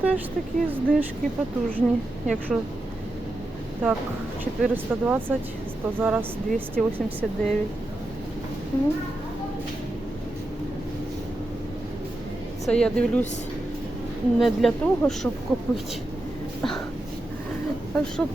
Теж такі знижки потужні. Якщо так, 420, то зараз 289. Ну, це я дивлюсь не для того, щоб купити, а щоб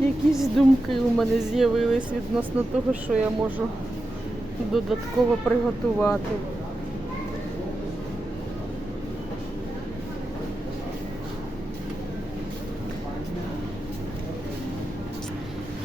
якісь думки у мене з'явились відносно того, що я можу додатково приготувати.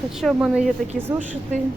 Хоча в мене є такі зошити,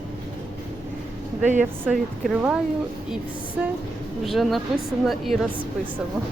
де я все відкриваю і все вже написано і розписано.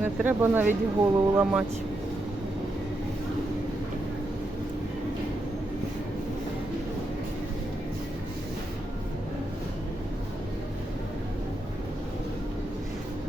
Не треба навіть голову ламати.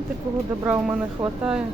Такого добра у мене вистачає.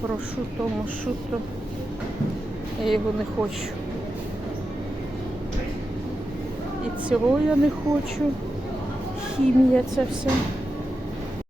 Прошуто, мошуто. Я його не хочу. І цього я не хочу. Хімія ця вся.